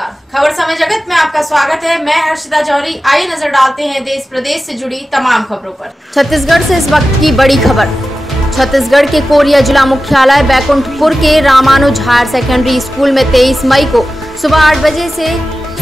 नमस्कार। खबर समय जगत में आपका स्वागत है। मैं हर्षिता जौहरी। आइए नज़र डालते हैं देश प्रदेश से जुड़ी तमाम खबरों पर। छत्तीसगढ़ से इस वक्त की बड़ी खबर। छत्तीसगढ़ के कोरिया जिला मुख्यालय बैकुंठपुर के रामानुज हायर सेकेंडरी स्कूल में 23 मई को सुबह आठ बजे से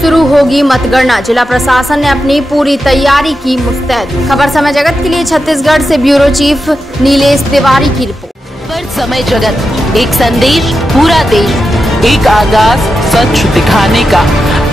शुरू होगी मतगणना। जिला प्रशासन ने अपनी पूरी तैयारी की मुस्तैद। खबर समय जगत के लिए छत्तीसगढ़ से ब्यूरो चीफ नीलेश तिवारी की रिपोर्ट। खबर समय जगत। एक संदेश पूरा देश। एक आगाज़ सच दिखाने का।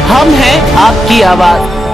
हम हैं आपकी आवाज़।